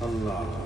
அல்லாஹ்.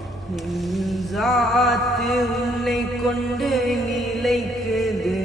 உன்னை கொண்டு நிலைக்குது.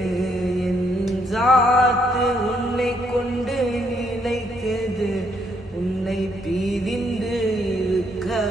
ஜாத்து உன்னை கொண்டு நிலைக்குது. உன்னை பிரிந்து இருக்க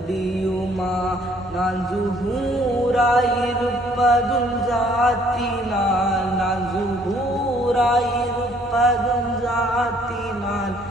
முடியுமா? நான் ஜுகூராயிருப்பதும் ஜாத்தினால். நான் ஜுகூராயிருப்பதும் ஜாத்தினால்.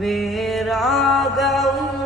வேறாகவும்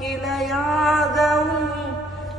கிளையாகவும்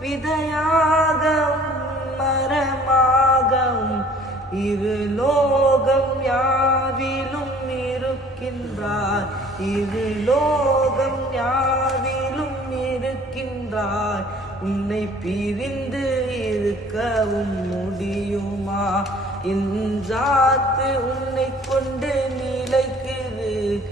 விதையாகவும் மரமாகவும் இரு லோகம் யாவிலும் இருக்கின்றார். இரு லோகம் யாவிலும் இருக்கின்றார். உன்னை பிரிந்து இருக்கவும் முடியுமா? என்றாத்து உன்னை கொண்டு நிலைக்குது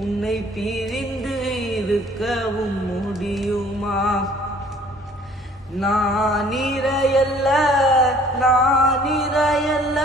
உன்னை பிரிந்து இருக்கவும் முடியுமா? நான் இறையல்ல நான் இறையல்ல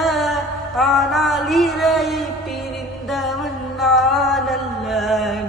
ஆனால் இறையை பிரிந்தவன் நான் அல்ல.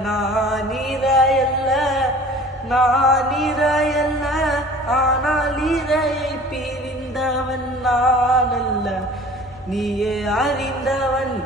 நான் இறையல்ல நான் இறையல்ல ஆனால் இறையை பிரிந்தவன் நான் அல்ல. நீயே அறிந்தவன்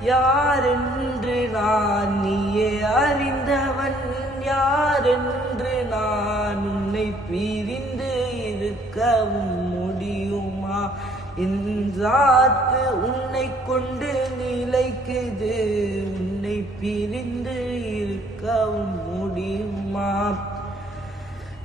யாரென்று நான் நீயே அறிந்தவன்? யாரென்று நான் உன்னை பிரிந்து இருக்கவும் முடியுமா? என்றாத்து உன்னை கொண்டு நிலைக்குது. உன்னை பிரிந்து இருக்கவும் முடியுமா?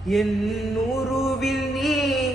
என் உருவில் நீ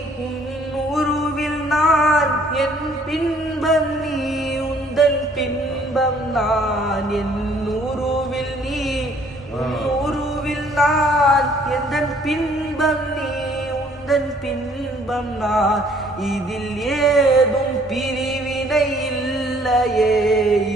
என் உருவில் நீ உன் உருவில் நான். எந்தன் பின்பம் நீ உந்தன் பின்பம் நான். இதில் ஏதும் பிரிவினை இல்லையே.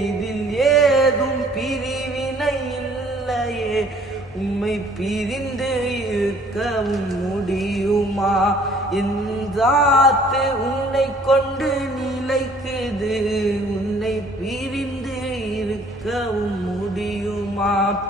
இதில் ஏதும் பிரிவினை இல்லையே. உம்மை பிரிந்து இருக்கவும் முடியுமா? என் உன்னை கொண்டு நிலைக்குது. முடியுமா?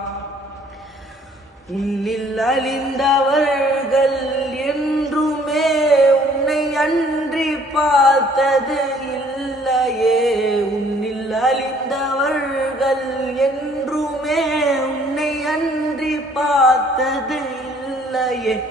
உன்னில் அழிந்தவர்கள் என்றுமே உன்னை அன்றி பார்த்தது இல்லையே. உன்னில் அழிந்தவர்கள் என்றுமே உன்னை அன்றி பார்த்தது இல்லையே.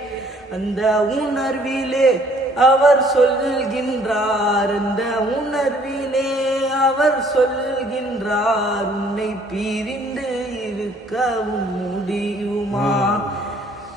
அந்த உணர்விலே அவர் சொல்கின்றார் அந்த உணர்விலே அவர் சொல்கின்றார் உன்னை பிரிந்து இருக்கவும் முடியுமா?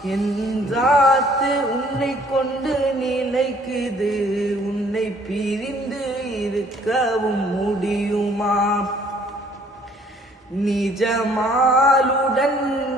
என்றாத்து உன்னை கொண்டு நிலைக்குது உன்னை பிரிந்து இருக்கவும் முடியுமா? நிஜமாலுடன்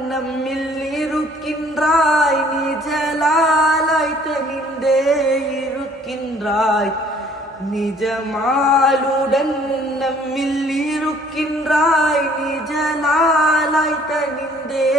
நம்மில் இருக்கின்றாய் நிஜலாலாய் தனிந்தே இருக்கின்றாய். நிஜமாலுடன் நம்மில் இருக்கின்றாய் நிஜலாலாய் தனிந்தே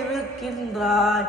இருக்கின்றாய்.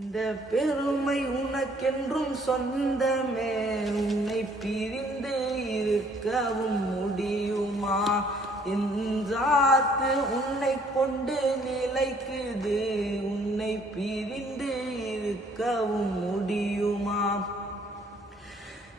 இந்த பெருமை உனக்கென்றும் சொந்தமே உன்னை பிரிந்து இருக்கவும் முடியுமா? என்றாத்து உன்னை கொண்டு நிலைக்குது உன்னை பிரிந்து இருக்கவும் முடியும்?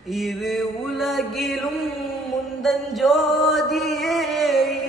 இரு உலகிலும் முந்தன் ஜோதியே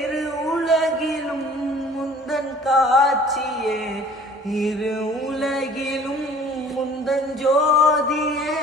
இரு உலகிலும் முந்தன் காட்சியே இரு உலகிலும் முந்தன் ஜோதியே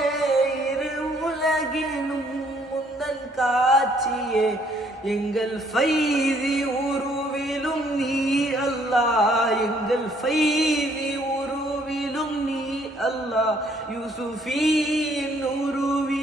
இரு உலகிலும் முந்தன் காட்சியே. எங்கள் ஃபைதி உருவிலும் நீ அல்லா எங்கள் ஃபைதி உருவிலும் நீ அல்லா. யூசுஃபியின் உருவிலும்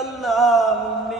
اللهم